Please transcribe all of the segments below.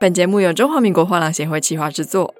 本节目由中华民国画廊协会企划制作。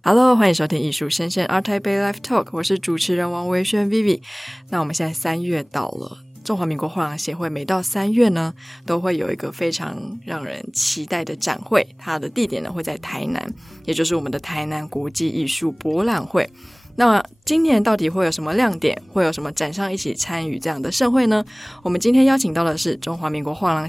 Hello，欢迎收听艺术声鲜 ART TAIPEI Live Talk，我是主持人王维轩 Vivi。那我们现在三月到了，中华民国画廊协会每到三月呢，都会有一个非常让人期待的展会，它的地点呢会在台南，也就是我们的台南国际艺术博览会。那今年到底会有什么亮点？会有什么展商一起参与这样的盛会呢？我们今天邀请到的是中华民国画廊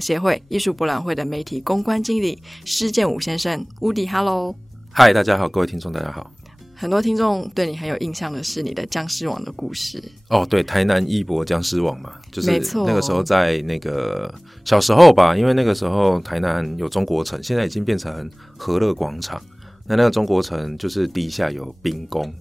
协会艺术博览会的媒体公关经理施建武先生，Woody。Hello，嗨，大家好，各位听众，大家好。很多听众对你很有印象的是你的僵尸网的故事。哦，对，台南艺博僵尸网嘛，就是那个时候在那个小时候吧，因为那个时候台南有中国城，现在已经变成和乐广场。那那个中国城就是地下有兵工。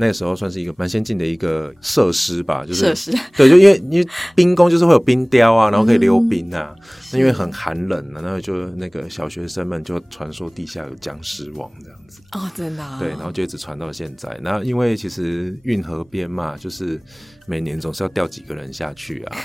那个时候算是一个蛮先进的一个设施吧，就是设施 对，就因为因为冰宫就是会有冰雕啊，然后可以溜冰啊。那、嗯、因为很寒冷啊，然后就那个小学生们就传说地下有僵尸王这样子哦，真的、啊、对，然后就一直传到现在。然后因为其实运河边嘛，就是每年总是要掉几个人下去啊，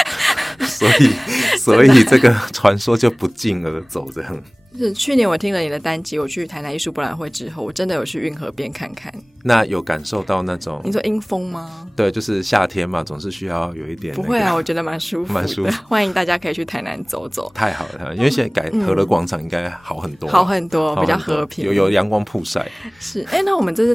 所以所以这个传说就不胫而走这样。是去年我听了你的单集，我去台南艺术博览会之后，我真的有去运河边看看。那有感受到那种？你说阴风吗？对，就是夏天嘛，总是需要有一点、那个。不会啊，我觉得蛮舒服，蛮舒服。欢迎大家可以去台南走走。太好了，因为现在改和乐广场应该好很多，好很多，比较和平，有有阳光曝晒。是，哎，那我们这次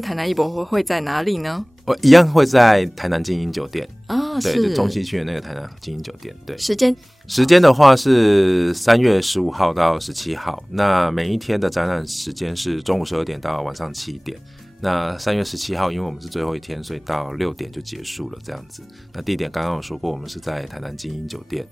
台南艺博会会在哪里呢？我一样会在台南精英酒店啊，对，就中西区的那个台南精英酒店。对，时间时间的话是三月十五号到十七号，那每一天的展览时间是中午十二点到晚上七点。那三月十七号，因为我们是最后一天，所以到六点就结束了，这样子。那地点刚刚有说过，我们是在台南精英酒店。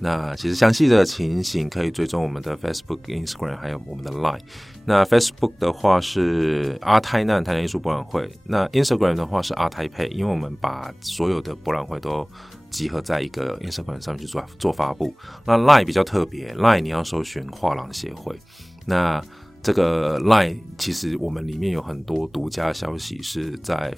那其实详细的情形可以追踪我们的 Facebook、Instagram，还有我们的 Line。那 Facebook 的话是 ART TAINAN 台南艺术博览会，那 Instagram 的话是 ART TAIPEI，因为我们把所有的博览会都集合在一个 Instagram 上面去做做发布。那 Line 比较特别，Line 你要搜寻画廊协会。那这个 Line 其实我们里面有很多独家消息是在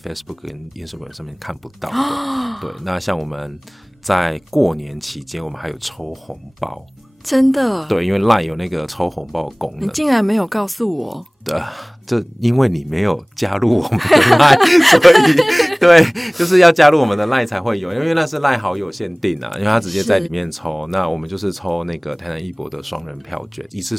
Facebook 跟 Instagram 上面看不到的。对，那像我们。在过年期间，我们还有抽红包，真的？对，因为 LINE 有那个抽红包的功能。你竟然没有告诉我？对，这因为你没有加入我们的 LINE，所以对，就是要加入我们的 LINE 才会有，因为那是 LINE 好友限定啊，因为他直接在里面抽。那我们就是抽那个台南艺博的双人票券，一次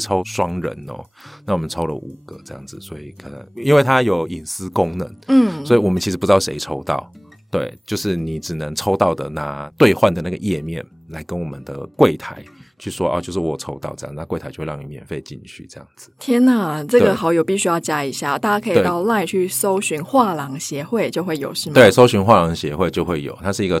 抽双人哦。那我们抽了五个这样子，所以可能因为它有隐私功能，嗯，所以我们其实不知道谁抽到。对，就是你只能抽到的拿兑换的那个页面来跟我们的柜台去说啊，就是我抽到这样，那柜台就会让你免费进去这样子。天哪，这个好友必须要加一下，大家可以到 LINE 去搜寻画廊协会就会有，是吗？对，搜寻画廊协会就会有，它是一个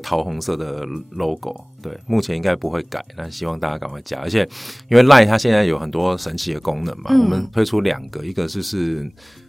桃红色的 logo。对，目前应该不会改，那希望大家赶快加。而且因为 LINE 它现在有很多神奇的功能嘛，嗯、我们推出两个，一个就是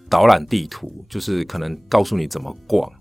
导览地图，就是可能告诉你怎么逛。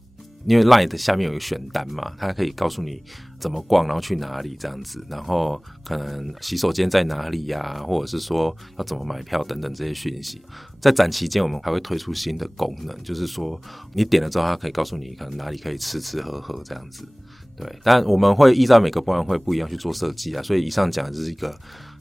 因为 Line 的下面有一个选单嘛，它可以告诉你怎么逛，然后去哪里这样子，然后可能洗手间在哪里呀、或者是说要怎么买票等等这些讯息。在展期间，我们还会推出新的功能，就是说你点了之后，它可以告诉你可能哪里可以吃吃喝喝这样子。对，但我们会依照每个博览会不一样去做设计啊，所以以上讲的就是一个。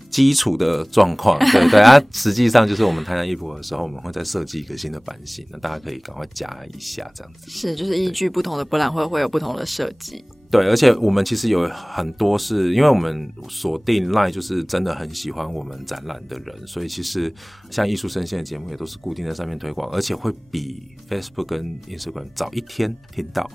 基础的状况，对对啊，实际上就是我们台南艺博的时候，我们会再设计一个新的版型，那大家可以赶快加一下，这样子。是，就是依据不同的博览会会有不同的设计。对，而且我们其实有很多是因为我们锁定 LINE，就是真的很喜欢我们展览的人，所以其实像艺术声鲜的节目也都是固定在上面推广，而且会比 Facebook 跟 Instagram 早一天听到。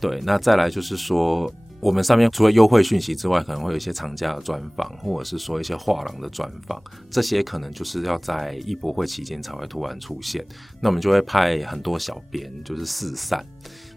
对，那再来就是说。我们上面除了优惠讯息之外，可能会有一些厂家的专访，或者是说一些画廊的专访，这些可能就是要在艺博会期间才会突然出现。那我们就会派很多小编，就是四散，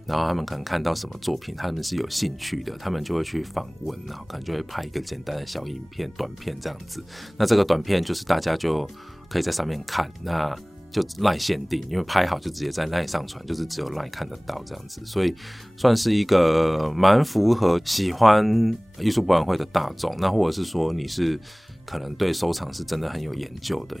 然后他们可能看到什么作品，他们是有兴趣的，他们就会去访问，然后可能就会拍一个简单的小影片、短片这样子。那这个短片就是大家就可以在上面看。那就 LINE 限定，因为拍好就直接在 LINE 上传，就是只有 LINE 看得到这样子，所以算是一个蛮符合喜欢艺术博览会的大众。那或者是说你是可能对收藏是真的很有研究的，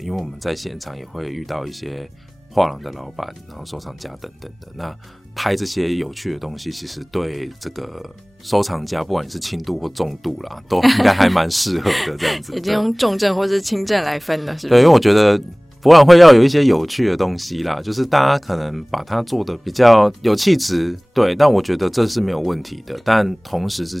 因为我们在现场也会遇到一些画廊的老板，然后收藏家等等的。那拍这些有趣的东西，其实对这个收藏家，不管你是轻度或重度啦，都应该还蛮适合的。这样子，已经用重症或是轻症来分了，是不是？对，因为我觉得。博览会要有一些有趣的东西啦，就是大家可能把它做的比较有气质，对，但我觉得这是没有问题的。但同时之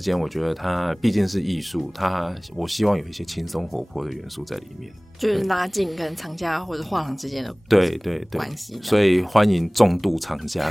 间，我觉得它毕竟是艺术，它我希望有一些轻松活泼的元素在里面，就是拉近跟藏家或者画廊之间的对对对关系。所以欢迎重度藏家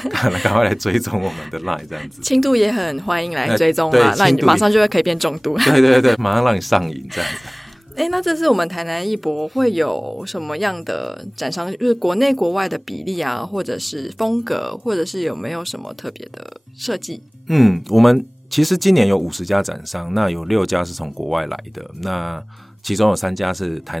赶快来追踪我们的 line，这样子。轻度也很欢迎来追踪啊，那你马上就会可以变重度。对对对，马上让你上瘾这样子。哎，那这次我们台南艺博会有什么样的展商？就是国内国外的比例啊，或者是风格，或者是有没有什么特别的设计？嗯，我们其实今年有五十家展商，那有六家是从国外来的，那其中有三家是台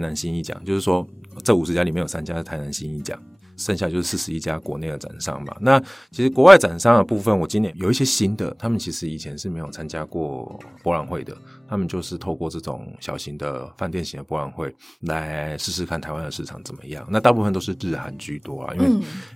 南新艺奖，就是说这五十家里面有三家是台南新艺奖。剩下就是四十一家国内的展商嘛。那其实国外展商的部分，我今年有一些新的，他们其实以前是没有参加过博览会的。他们就是透过这种小型的饭店型的博览会来试试看台湾的市场怎么样。那大部分都是日韩居多啊，因为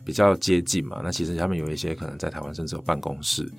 比较接近嘛。那其实他们有一些可能在台湾甚至有办公室，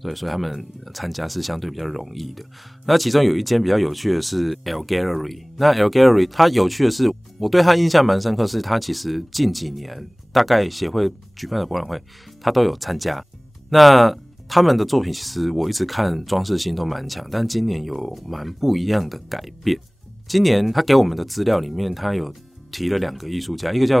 对，所以他们参加是相对比较容易的。那其中有一间比较有趣的是 L Gallery。那 L Gallery 它有趣的是，我对它印象蛮深刻，是它其实近几年。大概协会举办的博览会，他都有参加。那他们的作品其实我一直看装饰性都蛮强，但今年有蛮不一样的改变。今年他给我们的资料里面，他有提了两个艺术家，一个叫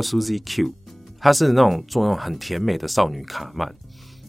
Suzy Q，他是那种做那种很甜美的少女卡曼。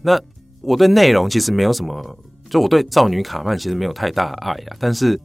那我对内容其实没有什么，就我对少女卡曼其实没有太大的爱啊，但是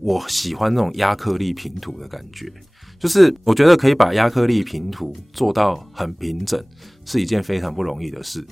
我喜欢那种压克力拼图的感觉。就是我觉得可以把压克力拼图做到很平整，是一件非常不容易的事。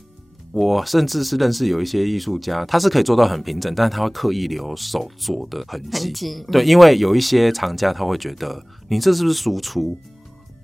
我甚至是认识有一些艺术家，他是可以做到很平整，但是他会刻意留手做的痕迹。对，因为有一些藏家他会觉得，你这是不是输出？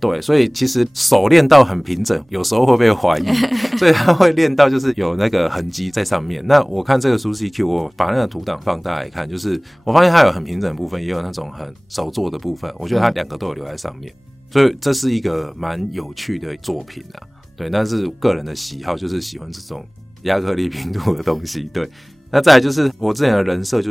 对，所以其实手练到很平整，有时候会被怀疑，所以他会练到就是有那个痕迹在上面。那我看这个 Suzy Q，我把那个图档放大来看，就是我发现它有很平整的部分，也有那种很手做的部分。我觉得它两个都有留在上面，所以这是一个蛮有趣的作品啊。对，但是个人的喜好就是喜欢这种亚克力拼图的东西。对，那再来就是我之前的人设就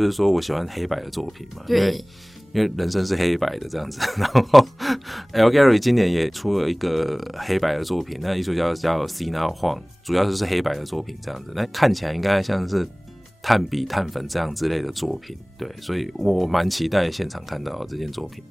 是说我喜欢黑白的作品嘛，因为。因为人生是黑白的这样子，然后 L Gallery 今年也出了一个黑白的作品，那艺术家叫 Cina Huang，主要就是黑白的作品这样子，那看起来应该像是炭笔、炭粉这样之类的作品，对，所以我蛮期待现场看到这件作品。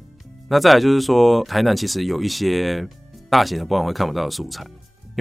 那再来就是说，台南其实有一些大型的博览会看不到的素材，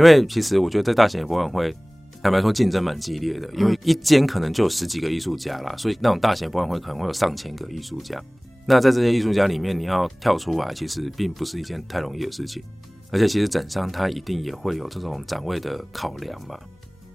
因为其实我觉得在大型的博览会，坦白说竞争蛮激烈的，因为一间可能就有十几个艺术家啦，所以那种大型的博览会可能会有上千个艺术家。那在这些艺术家里面，你要跳出来，其实并不是一件太容易的事情。而且，其实展商他一定也会有这种展位的考量嘛。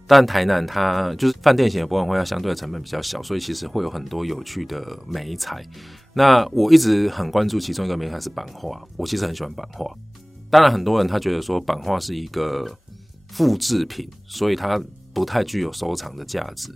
但台南它就是饭店型的博览会，要相对的成本比较小，所以其实会有很多有趣的媒材。那我一直很关注其中一个媒材是版画，我其实很喜欢版画。当然，很多人他觉得说版画是一个复制品，所以它不太具有收藏的价值。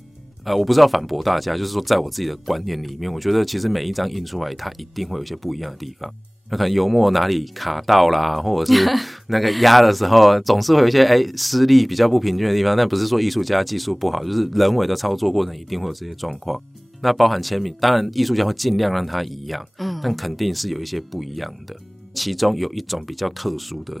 呃，我不是要反驳大家，就是说，在我自己的观念里面，我觉得其实每一张印出来，它一定会有一些不一样的地方。那可能油墨哪里卡到啦，或者是那个压的时候，总是会有一些哎施力比较不平均的地方。但不是说艺术家技术不好，就是人为的操作过程一定会有这些状况。那包含签名，当然艺术家会尽量让它一样，嗯，但肯定是有一些不一样的。其中有一种比较特殊的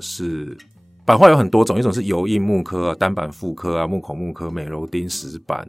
是，版画有很多种，一种是油印木刻啊、单版复刻啊、木口木刻、美柔钉石版。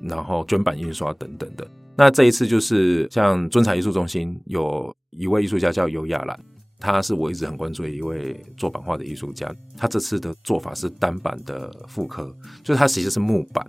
然后绢版印刷等等的，那这一次就是像尊彩艺术中心有一位艺术家叫尤亚兰，他是我一直很关注的一位做版画的艺术家。他这次的做法是单版的复刻，就是它其实是木板。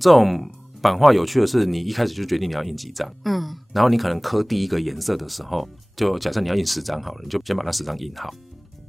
这种版画有趣的是，你一开始就决定你要印几张，嗯，然后你可能刻第一个颜色的时候，就假设你要印十张好了，你就先把那十张印好。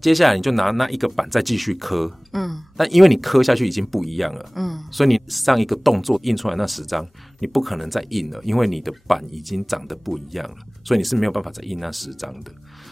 接下来你就拿那一个板再继续刻，嗯，但因为你刻下去已经不一样了，嗯，所以你上一个动作印出来那十张，你不可能再印了，因为你的板已经长得不一样了，所以你是没有办法再印那十张的。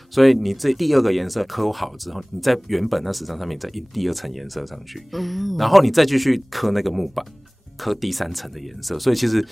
所以你这第二个颜色刻好之后，你在原本那十张上面再印第二层颜色上去，嗯，然后你再继续刻那个木板，刻第三层的颜色。所以其实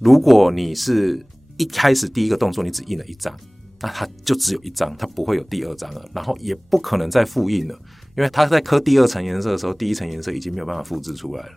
如果你是一开始第一个动作你只印了一张。那它就只有一张，它不会有第二张了，然后也不可能再复印了，因为它在刻第二层颜色的时候，第一层颜色已经没有办法复制出来了。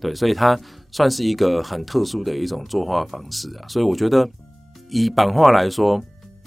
对，所以它算是一个很特殊的一种作画方式啊。所以我觉得以版画来说，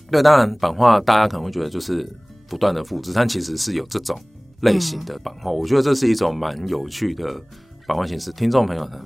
对，当然版画大家可能会觉得就是不断的复制，但其实是有这种类型的版画。我觉得这是一种蛮有趣的版画形式，听众朋友呢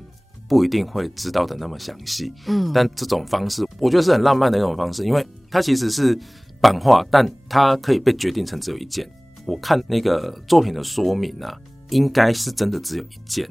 不一定会知道的那么详细。嗯，但这种方式我觉得是很浪漫的一种方式，因为它其实是版画，但它可以被决定成只有一件。我看那个作品的说明啊，应该是真的只有一件。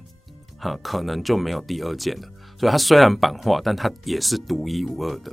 哈，可能就没有第二件了。所以它虽然版画，但它也是独一无二的，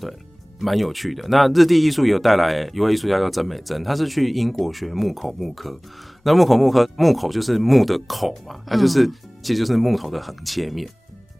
对，蛮有趣的。那日地艺术也有带来一位艺术家叫曾美珍，他是去英国学木口木刻。那木口木刻，木口就是木的口嘛，它就是、嗯、其实就是木头的横切面。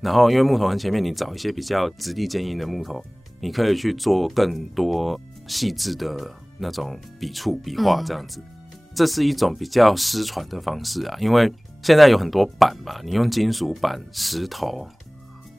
然后因为木头横切面，你找一些比较直立坚硬的木头，你可以去做更多细致的那种笔触笔画，这样子。嗯、这是一种比较失传的方式啊，因为。现在有很多板嘛，你用金属板、石头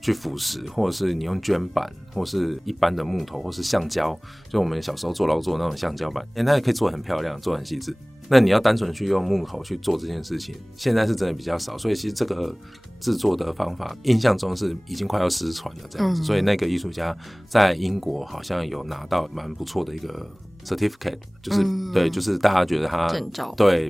去腐蚀，或者是你用绢板，或是一般的木头，或是橡胶，就我们小时候做劳作那种橡胶板，哎，那也可以做很漂亮，做很细致。那你要单纯去用木头去做这件事情，现在是真的比较少，所以其实这个制作的方法，印象中是已经快要失传了这样子。所以那个艺术家在英国好像有拿到蛮不错的一个。certificate 就是、嗯、对，就是大家觉得他对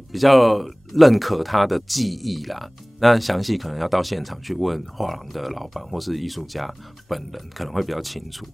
比较认可他的技艺啦。那详细可能要到现场去问画廊的老板或是艺术家本人，可能会比较清楚。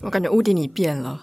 我感觉屋顶你变了，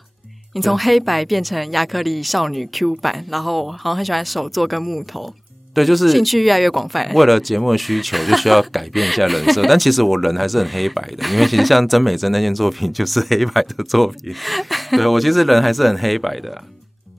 你从黑白变成亚克力少女 Q 版，然后好像很喜欢手作跟木头。对，就是兴趣越来越广泛。为了节目的需求，就需要改变一下人设。但其实我人还是很黑白的，因为其实像曾美珍那件作品就是黑白的作品。对，我其实人还是很黑白的啊。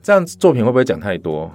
这样作品会不会讲太多？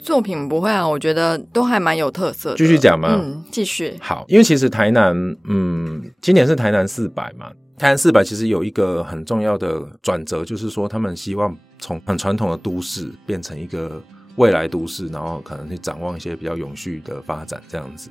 作品不会啊，我觉得都还蛮有特色的。继续讲吗？嗯，继续。好，因为其实台南，嗯，今年是台南四百嘛。台南四百其实有一个很重要的转折，就是说他们希望从很传统的都市变成一个。未来都市，然后可能去展望一些比较永续的发展，这样子。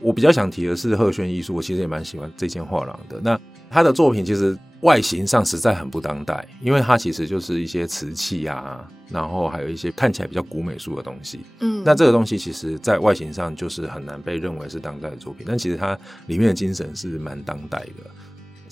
我比较想提的是赫轩艺术，我其实也蛮喜欢这间画廊的。那他的作品其实外形上实在很不当代，因为它其实就是一些瓷器啊，然后还有一些看起来比较古美术的东西。嗯，那这个东西其实在外形上就是很难被认为是当代的作品，但其实它里面的精神是蛮当代的。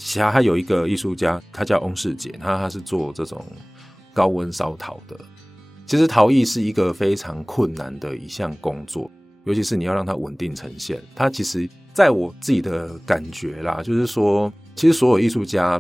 其他还有一个艺术家，他叫翁世杰，他他是做这种高温烧陶的。其实陶艺是一个非常困难的一项工作，尤其是你要让它稳定呈现。它其实在我自己的感觉啦，就是说，其实所有艺术家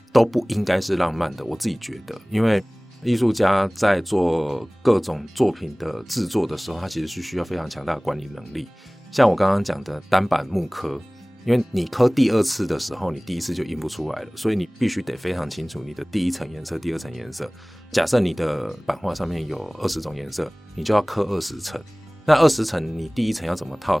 都不应该是浪漫的。我自己觉得，因为艺术家在做各种作品的制作的时候，他其实是需要非常强大的管理能力。像我刚刚讲的单板木刻。因为你刻第二次的时候，你第一次就印不出来了，所以你必须得非常清楚你的第一层颜色、第二层颜色。假设你的版画上面有二十种颜色，你就要刻二十层。那二十层，你第一层要怎么套？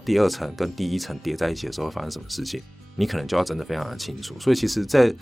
第二层跟第一层叠在一起的时候发生什么事情？你可能就要真的非常的清楚。所以，其实在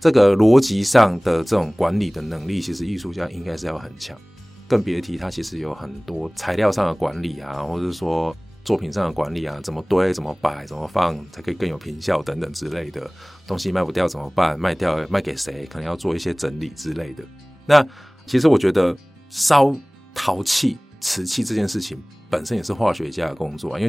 这个逻辑上的这种管理的能力，其实艺术家应该是要很强。更别提他其实有很多材料上的管理啊，或者说。作品上的管理啊，怎么堆、怎么摆、怎么放，才可以更有坪效等等之类的东西卖不掉怎么办？卖掉卖给谁？可能要做一些整理之类的。那其实我觉得烧陶器、瓷器这件事情本身也是化学家的工作，因为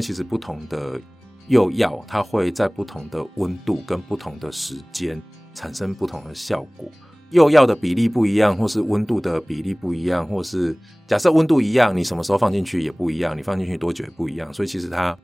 其实不同的釉药，它会在不同的温度跟不同的时间产生不同的效果。釉药的比例不一样，或是温度的比例不一样，或是假设温度一样，你什么时候放进去也不一样，你放进去多久也不一样，所以其实它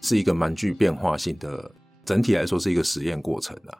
是一个蛮具变化性的，整体来说是一个实验过程啊。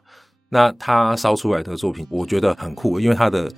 那它烧出来的作品，我觉得很酷，因为它的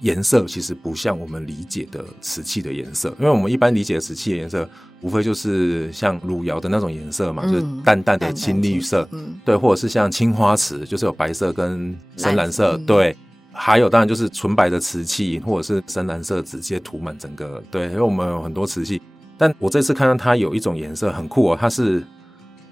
颜色其实不像我们理解的瓷器的颜色，因为我们一般理解的瓷器的颜色，无非就是像汝窑的那种颜色嘛，嗯、就是淡淡的青绿色，嗯，对，或者是像青花瓷，就是有白色跟深蓝色，对。还有，当然就是纯白的瓷器，或者是深蓝色直接涂满整个。对，因为我们有很多瓷器，但我这次看到它有一种颜色很酷哦，它是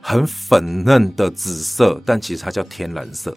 很粉嫩的紫色，但其实它叫天蓝色，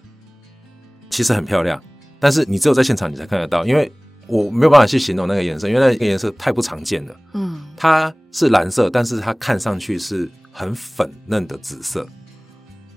其实很漂亮。但是你只有在现场你才看得到，因为我没有办法去形容那个颜色，因为那个颜色太不常见了。嗯，它是蓝色，但是它看上去是很粉嫩的紫色。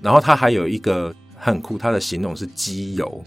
然后它还有一个很酷，它的形容是机油。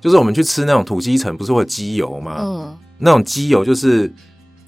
就是我们去吃那种土鸡城，不是会鸡油吗？嗯，那种鸡油就是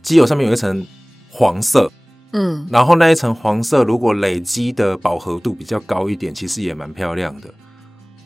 鸡油上面有一层黄色，嗯，然后那一层黄色如果累积的饱和度比较高一点，其实也蛮漂亮的。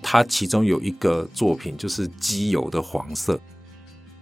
它其中有一个作品就是鸡油的黄色，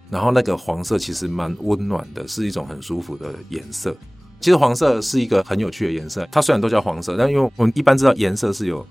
然后那个黄色其实蛮温暖的，是一种很舒服的颜色。其实黄色是一个很有趣的颜色，它虽然都叫黄色，但因为我们一般知道颜色是有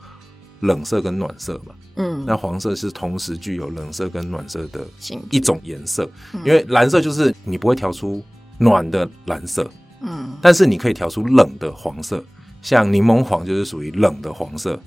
冷色跟暖色嘛，嗯，那黄色是同时具有冷色跟暖色的一种颜色，因为蓝色就是你不会调出暖的蓝色，嗯，但是你可以调出冷的黄色，像柠檬黄就是属于冷的黄色，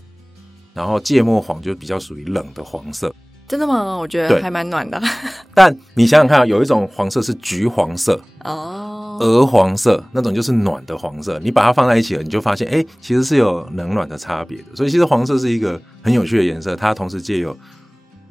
然后芥末黄就比较属于冷的黄色。真的吗？我觉得还蛮暖的。但你想想看啊，有一种黄色是橘黄色、哦，鹅黄色，那种就是暖的黄色。你把它放在一起了，你就发现，哎、欸，其实是有冷暖的差别的。所以其实黄色是一个很有趣的颜色，它同时借有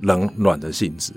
冷暖的性质。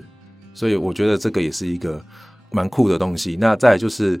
所以我觉得这个也是一个蛮酷的东西。那再来就是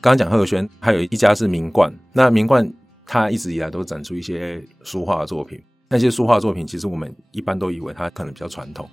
刚刚讲贺轩，还有一家是名冠。那名冠它一直以来都展出一些书画作品，那些书画作品其实我们一般都以为它可能比较传统。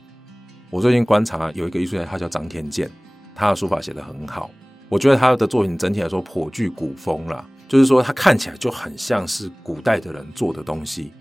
我最近观察有一个艺术家，他叫张天健，他的书法写得很好。我觉得他的作品整体来说颇具古风啦，就是说他看起来就很像是古代的人做的东西，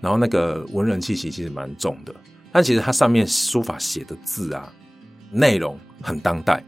然后那个文人气息其实蛮重的。但其实他上面书法写的字啊，内容很当代。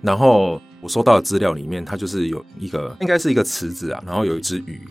然后我收到的资料里面，它就是有一个应该是一个池子啊，然后有一只鱼，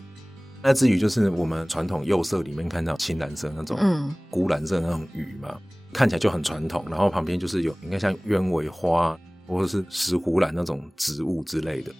那只鱼就是我们传统釉色里面看到青蓝色那种，嗯，鈷蓝色那种鱼嘛。看起来就很传统，然后旁边就是有应该像鸢尾花或者是石斛兰那种植物之类的。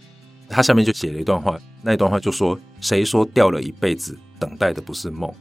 他下面就写了一段话，那一段话就说：“谁说掉了一辈子等待的不是梦？”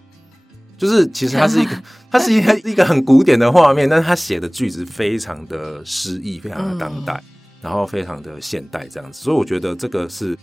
就是其实它是一个，它是一个一个很古典的画面，但是他写的句子非常的诗意，非常的当代，然后非常的现代这样子。所以我觉得这个是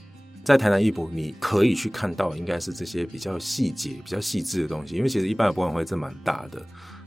在台南艺博你可以去看到，应该是这些比较细节、比较细致的东西，因为其实一般的博览会真蛮大的。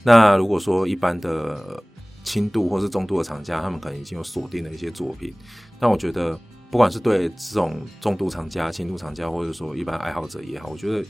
那如果说一般的轻度或是中度的藏家，他们可能已经有锁定的一些作品。但我觉得，不管是对这种重度藏家、轻度藏家，或者说一般爱好者也好，我觉得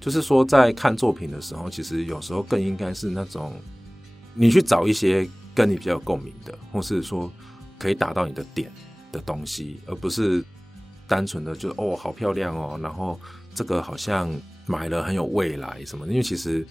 就是说在看作品的时候，其实有时候更应该是那种你去找一些跟你比较有共鸣的，或是说可以打到你的点的东西，而不是单纯的就哦好漂亮哦，然后这个好像买了很有未来什么，因为其实。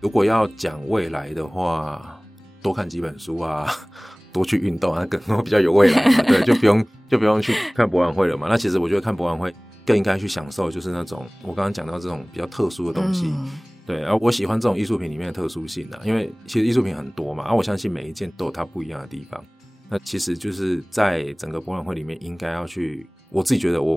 如果要讲未来的话，多看几本书啊，多去运动啊，可能会比较有未来嘛。对，就不用就不用去看博览会了嘛。那其实我觉得看博览会更应该去享受，就是那种我刚刚讲到这种比较特殊的东西。嗯、对，而我喜欢这种艺术品里面的特殊性啊，因为其实艺术品很多嘛，而我相信每一件都有它不一样的地方。那其实就是在整个博览会里面，应该要去，我自己觉得我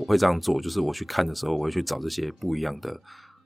会这样做，就是我去看的时候，我会去找这些不一样的。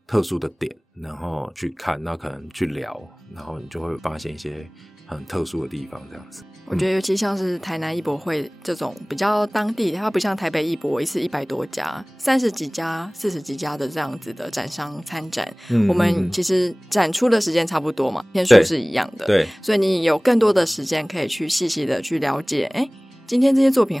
特殊的点，然后去看，那可能去聊，然后你就会发现一些很特殊的地方，这样子。我觉得，尤其像是台南艺博会这种比较当地，它不像台北艺博一次一百多家、三十几家、四十几家的这样子的展商参展。嗯，我们其实展出的时间差不多嘛，天数是一样的。对，所以你有更多的时间可以去细细的去了解。哎，今天这些作品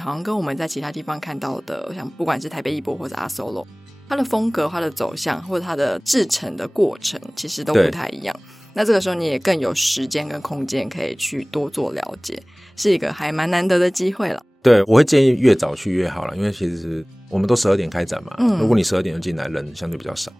好像跟我们在其他地方看到的，像不管是台北艺博或者阿 Solo。它的风格、它的走向或者它的制成的过程，其实都不太一样。那这个时候你也更有时间跟空间可以去多做了解，是一个还蛮难得的机会了。对，我会建议越早去越好了，因为其实我们都十二点开展嘛。嗯，如果你十二点就进来，人相对比较少，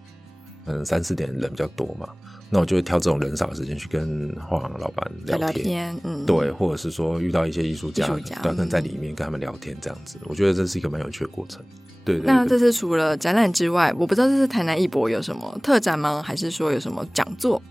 嗯，三四点人比较多嘛。那我就会挑这种人少的时间去跟画廊老板聊天，聊天，嗯，对，或者是说遇到一些艺术家，对，跟在里面跟他们聊天这样子，嗯，我觉得这是一个蛮有趣的过程。对，对，对，那这次除了展览之外，我不知道这次台南艺博有什么特展吗？还是说有什么讲座？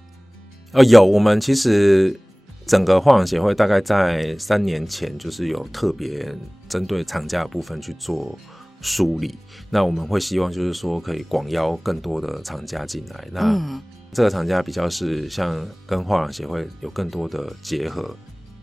哦，有，我们其实整个画廊协会大概在三年前就是有特别针对厂家的部分去做梳理。那我们会希望就是说可以广邀更多的厂家进来。那、嗯这个厂家比较是像跟画廊协会有更多的结合，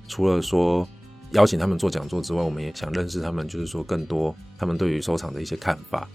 除了说邀请他们做讲座之外，我们也想认识他们，就是说更多他们对于收藏的一些看法，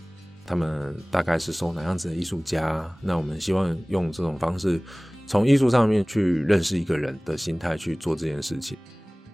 他们大概是收哪样子的艺术家？那我们希望用这种方式，从艺术上面去认识一个人的心态去做这件事情。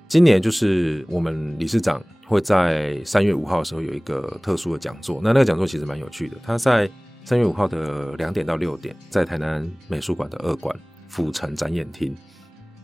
今年就是我们理事长会在三月五号的时候有一个特殊的讲座，那那个讲座其实蛮有趣的，他在。三月五号的两点到六点，在台南美术馆的二馆府城展演厅。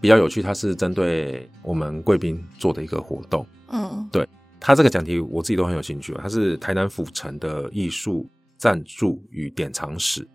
比较有趣，它是针对我们贵宾做的一个活动。嗯，对，它这个讲题我自己都很有兴趣。它是台南府城的艺术赞助与典藏史。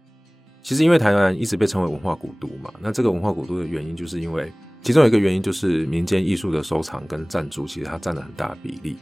其实因为台南一直被称为文化古都嘛，那这个文化古都的原因，就是因为其中有一个原因就是民间艺术的收藏跟赞助，其实它占了很大的比例。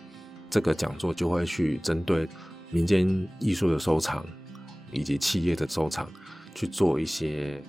这个讲座就会去针对民间艺术的收藏以及企业的收藏去做一些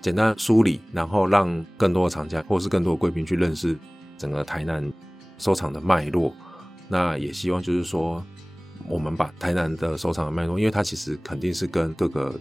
简单梳理，然后让更多的藏家或是更多的贵宾去认识整个台南收藏的脉络。那也希望就是说，我们把台南的收藏的脉络，因为它其实肯定是跟各个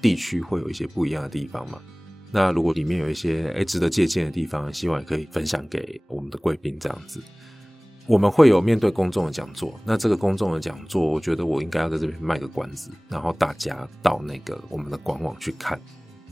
地区会有一些不一样的地方嘛。那如果里面有一些诶值得借鉴的地方，希望也可以分享给我们的贵宾这样子。我们会有面对公众的讲座，那这个公众的讲座，我觉得我应该要在这边卖个关子，然后大家到那个我们的官网去看。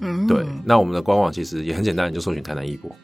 嗯，对，那我们的官网其实也很简单，你就搜寻台南艺博，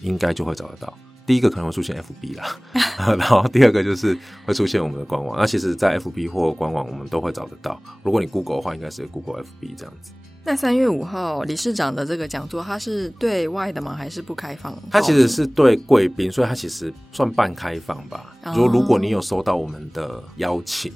应该就会找得到。第一个可能会出现 FB 啦，然后第二个就是会出现我们的官网。那其实，在 FB 或官网，我们都会找得到。如果你 Google 的话，应该是 Google FB 这样子。那三月五号理事长的这个讲座，它是对外的吗？还是不开放？它其实是对贵宾，所以它其实算半开放吧。如、哦、如果你有收到我们的邀请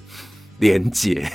连接，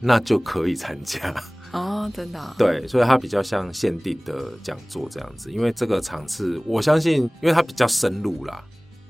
那就可以参加。哦，真的、啊。对，所以它比较像限定的讲座这样子，因为这个场次，我相信，因为它比较深入啦。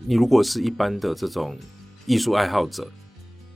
你如果是一般的这种艺术爱好者。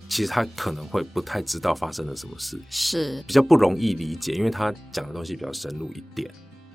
其实他可能会不太知道发生了什么事，是比较不容易理解，因为他讲的东西比较深入一点，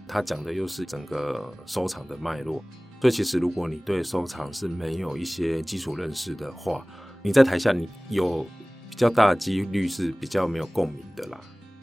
他讲的又是整个收藏的脉络，所以其实如果你对收藏是没有一些基础认识的话，你在台下你有比较大的几率是比较没有共鸣的啦，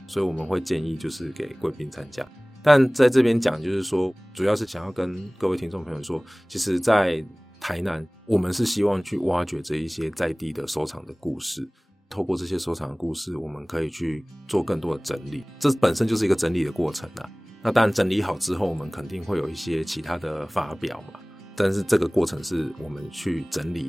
所以我们会建议就是给贵宾参加，但在这边讲就是说，主要是想要跟各位听众朋友说，其实，在台南，我们是希望去挖掘这一些在地的收藏的故事，透过这些收藏的故事，我们可以去做更多的整理。这本身就是一个整理的过程啊。那当然整理好之后，我们肯定会有一些其他的发表嘛。但是这个过程是我们去整理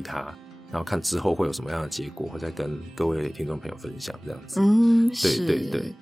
它，然后看之后会有什么样的结果，会再跟各位听众朋友分享这样子。嗯，对对对。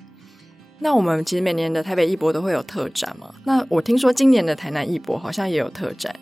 那我们其实每年的台北艺博都会有特展嘛。那我听说今年的台南艺博好像也有特展。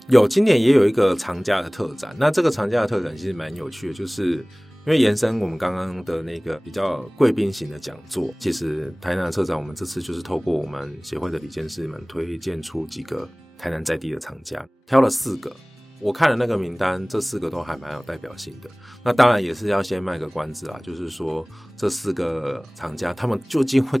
有，今年也有一个藏家的特展。那这个藏家的特展其实蛮有趣的，就是因为延伸我们刚刚的那个比较贵宾型的讲座，其实台南的特展，我们这次就是透过我们协会的李监事们推荐出几个台南在地的藏家，挑了四个。我看了那个名单，这四个都还蛮有代表性的。那当然也是要先卖个关子啦，就是说这四个厂家他们究竟会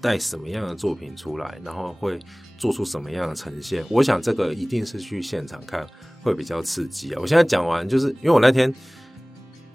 带什么样的作品出来，然后会。做出什么样的呈现？我想这个一定是去现场看会比较刺激啊！我现在讲完，就是因为我那天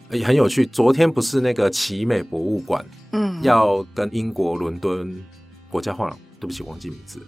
也很有趣。昨天不是那个奇美博物馆，嗯，要跟英国伦敦国家画廊，对不起，忘记名字，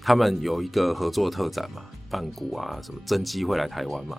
他们有一个合作特展嘛，梵谷啊，什么真机会来台湾嘛，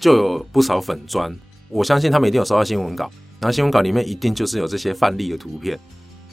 就有不少粉砖，我相信他们一定有收到新闻稿，然后新闻稿里面一定就是有这些范例的图片。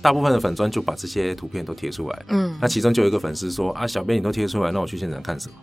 大部分的粉砖就把这些图片都贴出来，嗯，那其中就有一个粉丝说啊，小编你都贴出来，那我去现场看什么？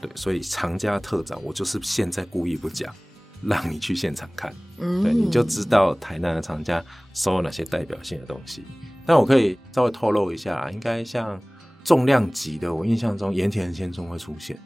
对，所以藏家特展我就是现在故意不讲，让你去现场看，嗯，对，你就知道台南的藏家收了哪些代表性的东西。但我可以稍微透露一下，应该像重量级的，我印象中盐田千春会出现，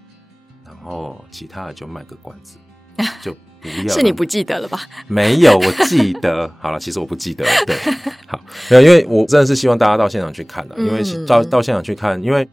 然后其他的就卖个关子，就不要。是你不记得了吧？没有，我记得。好了，其实我不记得了。对，好，没有，因为我真的是希望大家到现场去看的，因为到到现场去看，因为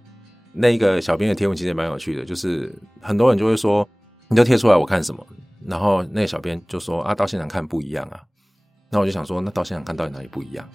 那个小编的贴文其实也蛮有趣的，就是很多人就会说，你就贴出来我看什么，然后那个小编就说啊，到现场看不一样啊。那我就想说，那到现场看到底哪里不一样？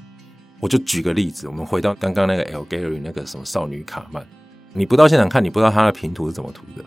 我就举个例子，我们回到刚刚那个 L Gallery 那个什么少女卡曼，你不到现场看，你不知道它的平涂是怎么涂的，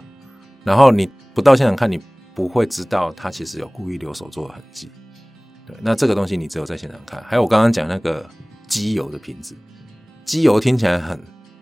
然后你不到现场看，你。不会知道它其实有故意留手做的痕迹，对，那这个东西你只有在现场看。还有我刚刚讲那个机油的瓶子，机油听起来很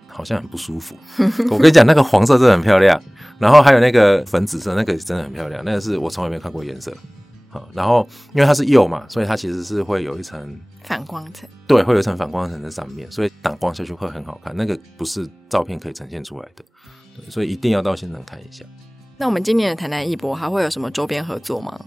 好像很不舒服。我跟你讲，那个黄色真的很漂亮，然后还有那个粉紫色，那个真的很漂亮，那个是我从来没有看过颜色。好，然后因为它是釉嘛，所以它其实是会有一层反光层，对，会有一层反光层在上面，所以挡光下去会很好看。那个不是照片可以呈现出来的，对，所以一定要到现场看一下。那我们今年的台南艺博还会有什么周边合作吗？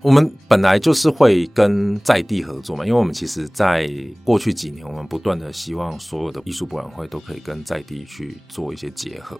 我们本来就是会跟在地合作嘛，因为我们其实，在过去几年，我们不断的希望所有的艺术博览会都可以跟在地去做一些结合。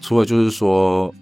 除了就是说，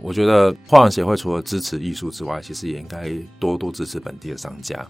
我觉得画廊协会除了支持艺术之外，其实也应该多多支持本地的商家。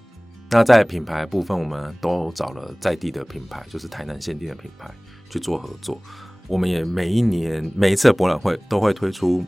那在品牌部分，我们都找了在地的品牌，就是台南限定的品牌去做合作。我们也每一年每一次的博览会都会推出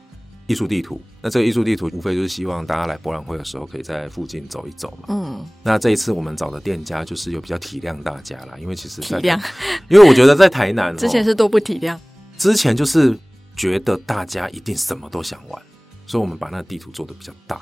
艺术地图。那这个艺术地图无非就是希望大家来博览会的时候，可以在附近走一走嘛。嗯。那这一次我们找的店家就是有比较体谅大家啦，因为其实在 体谅，因为我觉得在台南之前是都不体谅，之前就是。觉得大家一定什么都想玩，所以我们把那个地图做的比较大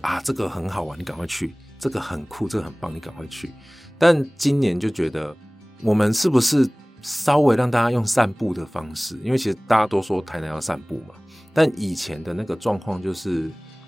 啊，这个很好玩，你赶快去；这个很酷，这个很棒，你赶快去。但今年就觉得，我们是不是稍微让大家用散步的方式？因为其实大家都说台南要散步嘛，但以前的那个状况就是，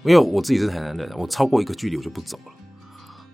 因为我自己是台南人，我超过一个距离我就不走了。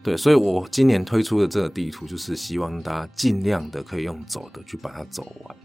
对，所以我今年推出的这个地图，就是希望大家尽量的可以用走的去把它走完。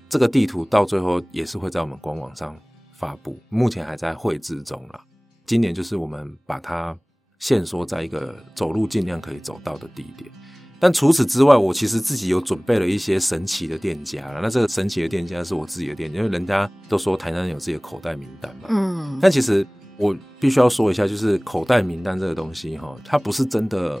这个地图到最后也是会在我们官网上发布，目前还在绘制中啦。今年就是我们把它限缩在一个走路尽量可以走到的地点。但除此之外，我其实自己有准备了一些神奇的店家了。那这个神奇的店家是我自己的店家，因为人家都说台南人有自己的口袋名单嘛。嗯。但其实我必须要说一下，就是口袋名单这个东西哈，它不是真的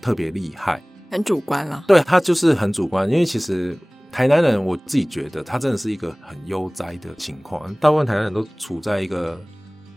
特别厉害，很主观了。对，它就是很主观，因为其实。台南人，我自己觉得他真的是一个很悠哉的情况，大部分台南人都处在一个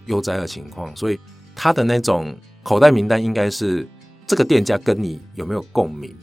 悠哉的情况，所以他的那种口袋名单应该是这个店家跟你有没有共鸣，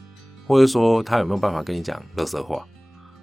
或者说他有没有办法跟你讲垃圾话，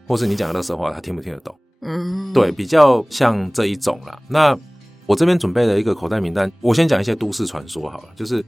或是你讲的垃圾话他听不听得懂？嗯，对，比较像这一种啦。那我这边准备了一个口袋名单，我先讲一些都市传说好了，就是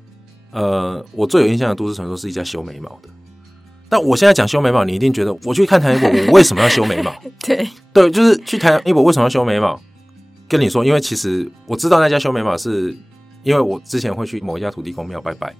呃，我最有印象的都市传说是一家修眉毛的。但我现在讲修眉毛，你一定觉得我去看台南艺博，我为什么要修眉毛？对对，就是去台南艺博为什么要修眉毛？跟你说，因为其实我知道那家修眉毛是，因为我之前会去某一家土地公庙拜拜，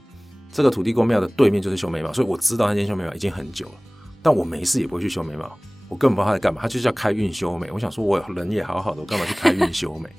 这个土地公庙的对面就是修眉毛，所以我知道那间修眉毛已经很久了。但我没事也不会去修眉毛，我根本不知道他在干嘛，他就叫开运修眉。我想说，我人也好好的，我干嘛去开运修眉？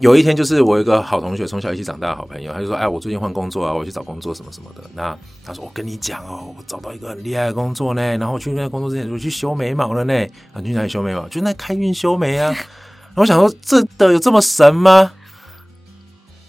有一天，就是我有一个好同学，从小一起长大的好朋友，他就说：“哎，我最近换工作啊，我去找工作什么什么的。”那他说：“我跟你讲哦，我找到一个很厉害的工作呢。然后我去那个工作之前，我去修眉毛了呢。啊，去哪里修眉毛？就那开运修眉啊。然后我想说，这的有这么神吗？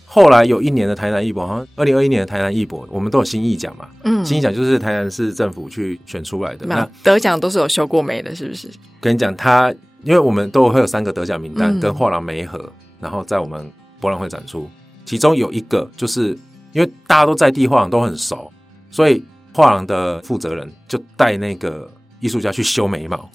后来有一年的台南艺博，好像二零二一年的台南艺博，我们都有新艺奖嘛。嗯，新艺奖就是台南市政府去选出来的。那得奖都是有修过眉的，是不是？跟你讲，他因为我们都会有三个得奖名单，跟画廊媒合。然后在我们博览会展出，其中有一个就是因为大家都在地画廊都很熟，所以画廊的负责人就带那个艺术家去修眉毛，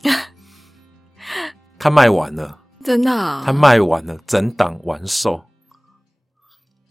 他卖完了，真的啊？他卖完了，整档完售，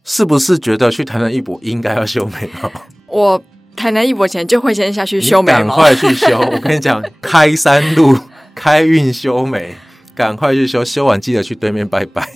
是不是觉得去台南艺博应该要修眉毛？我台南艺博前就会先下去修眉毛，赶快去修！我跟你讲，开山路开运修眉，赶快去修，修完记得去对面拜拜。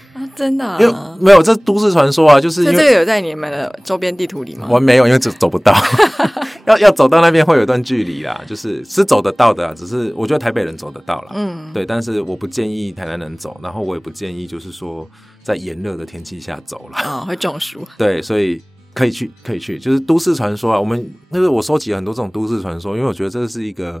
真的、啊，因为没有这都市传说啊，就是因为这个有在你们的周边地图里吗？我没有，因为走走不到，要要走到那边会有一段距离啦，就是是走得到的啊，只是我觉得台北人走得到啦。嗯，对，但是我不建议台南人走，然后我也不建议就是说在炎热的天气下走了，啊、哦，会中暑。对，所以可以去，可以去，就是都市传说啊。我们那个我收集了很多这种都市传说，因为我觉得这是一个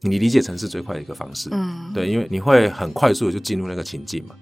你理解城市最快的一个方式。嗯，对，因为你会很快速的就进入那个情境嘛。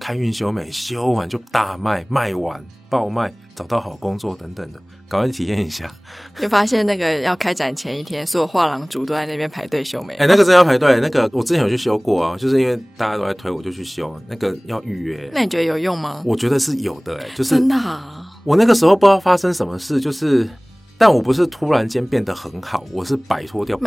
开运修美，修完就大卖，卖完爆卖，找到好工作等等的，赶快去体验一下。就发现那个要开展前一天，所有画廊主都在那边排队修眉。哎、欸，那个真要排队。那个我之前有去修过啊，就是因为大家都在推，我就去修。那个要预约。那你觉得有用吗？我觉得是有的、欸，哎，就是真的、啊。我那个时候不知道发生什么事，就是，但我不是突然间变得很好，我是摆脱掉不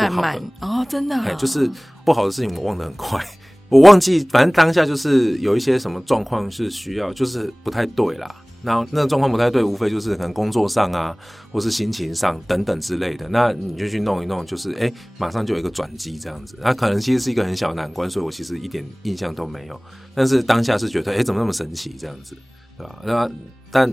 好的。哦，真的、啊。哎、欸，就是不好的事情我忘得很快。我忘记，反正当下就是有一些什么状况是需要，就是不太对啦。然后那个状况不太对，无非就是可能工作上啊，或是心情上等等之类的。那你就去弄一弄，就是哎，马上就有一个转机这样子。那可能其实是一个很小的难关，所以我其实一点印象都没有。但是当下是觉得，哎，怎么那么神奇这样子，对吧？那但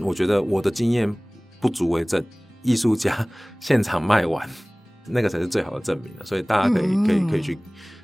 我觉得我的经验不足为证，艺术家现场卖完，那个才是最好的证明了。所以大家可以可以可以去。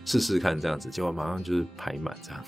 试试看这样子，结果马上就是排满这样。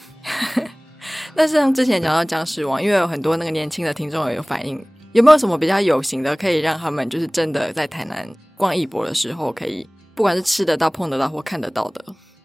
那像之前讲到僵尸王，因为有很多那个年轻的听众有反应，有没有什么比较有型的，可以让他们就是真的在台南逛艺博的时候，可以不管是吃得到、碰得到或看得到的？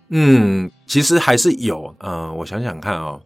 嗯，其实还是有。嗯、呃，我想想看哦，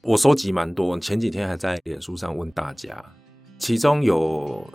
我收集蛮多，前几天还在脸书上问大家，其中有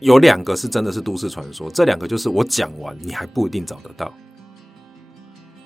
有两个是真的是都市传说，这两个就是我讲完你还不一定找得到。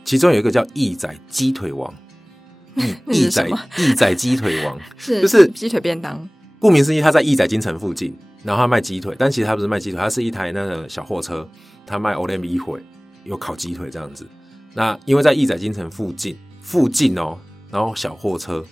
其中有一个叫义仔鸡腿王，义义仔义仔鸡腿王 是就是鸡腿便当。顾名思义，他在义仔金城附近，然后他卖鸡腿，但其实他不是卖鸡腿，他是一台那个小货车，他卖欧联米会有烤鸡腿这样子。那因为在义仔金城附近，附近哦，然后小货车。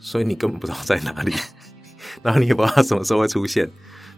所以你根本不知道在哪里，然后你也不知道他什么时候会出现。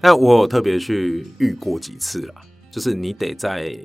但我有特别去遇过几次啦，就是你得在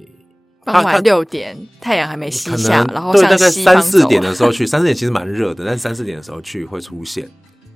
傍晚六点，太阳还没西下，然后对，大概三四点的时候去，三四点其实蛮热的，但是三四点的时候去会出现。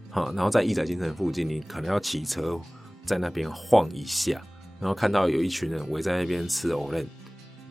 好，然后在义载精神附近，你可能要骑车在那边晃一下，然后看到有一群人围在那边吃藕链，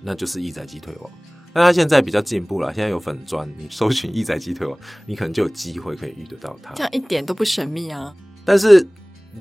那就是义载鸡腿王。但他现在比较进步了，现在有粉砖，你搜寻义载鸡腿王，你可能就有机会可以遇得到他。这样一点都不神秘啊！但是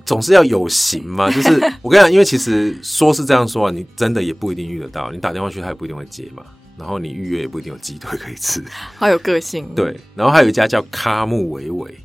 总是要有型嘛，就是 我跟你讲，因为其实说是这样说啊，你真的也不一定遇得到，你打电话去他也不一定会接嘛，然后你预约也不一定有鸡腿可以吃，好有个性。对，然后还有一家叫卡木维维，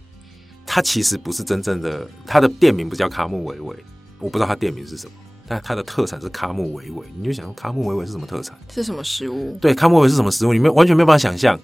它其实不是真正的，它的店名不叫卡木维维，我不知道它店名是什么。但它的特产是卡木维维，你就想说咖木维维是什么特产？是什么食物？对，卡木伟伟是什么食物？你们完全没有办法想象，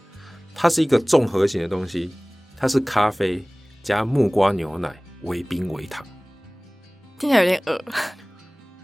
它是一个综合型的东西，它是咖啡加木瓜牛奶微冰微糖，听起来有点恶，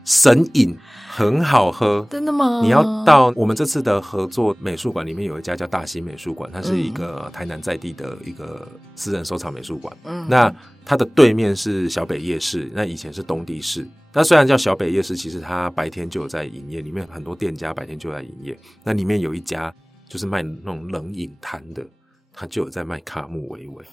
神饮。很好喝，真的吗？你要到我们这次的合作美术馆里面有一家叫大兴美术馆，它是一个台南在地的一个私人收藏美术馆。嗯，那它的对面是小北夜市，那以前是东地市。那虽然叫小北夜市，其实它白天就有在营业，里面很多店家白天就有在营业。那里面有一家就是卖那种冷饮摊的，它就有在卖卡木维维。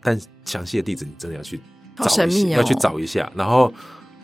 但详细的地址你真的要去找一下，神秘哦，要去找一下，然后。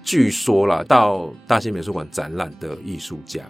据说啦，到大兴美术馆展览的艺术家，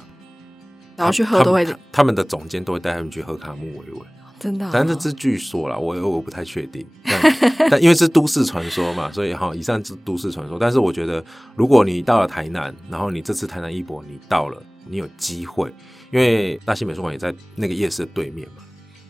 然后去喝都会，他，他们的总监都会带他们去喝卡木维维，真的、哦。但这是据说啦，我我不太确定。但，但因为是都市传说嘛，所以哈，以上是都市传说。但是我觉得，如果你到了台南，然后你这次台南艺博你到了，你有机会，因为大兴美术馆也在那个夜市的对面嘛，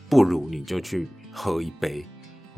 不如你就去喝一杯，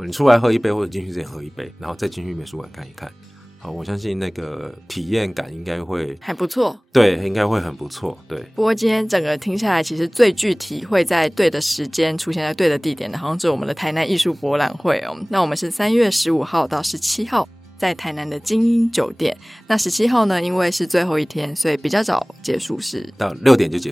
你出来喝一杯，或者进去之前喝一杯，然后再进去美术馆看一看。好，我相信那个体验感应该会还不错，对，应该会很不错，对。不过今天整个听下来，其实最具体会在对的时间出现在对的地点的，好像是我们的台南艺术博览会哦。那我们是三月十五号到十七号在台南的精英酒店。那十七号呢，因为是最后一天，所以比较早结束，是到六点就结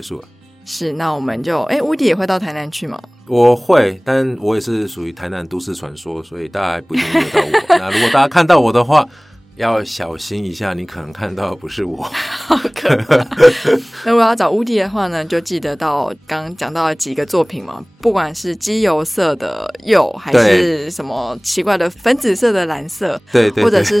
束了。是，那我们就哎，乌迪也会到台南去吗？我会，但我也是属于台南都市传说，所以大家不一定遇到我。那如果大家看到我的话。要小心一下，你可能看到的不是我。好可怕！那如果要找乌迪的话呢，就记得到刚刚讲到的几个作品嘛，不管是机油色的釉，还是什么奇怪的粉紫色的蓝色，对对，对，或者是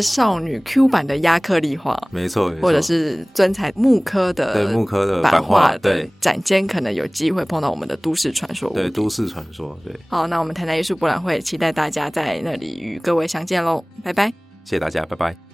少女 Q 版的亚克力画，没错，或者是尊彩木刻的对木刻的版画，对展间可能有机会碰到我们的都市传说，对都市传说，对。好，那我们台南艺术博览会期待大家在那里与各位相见喽，拜拜！谢谢大家，拜拜。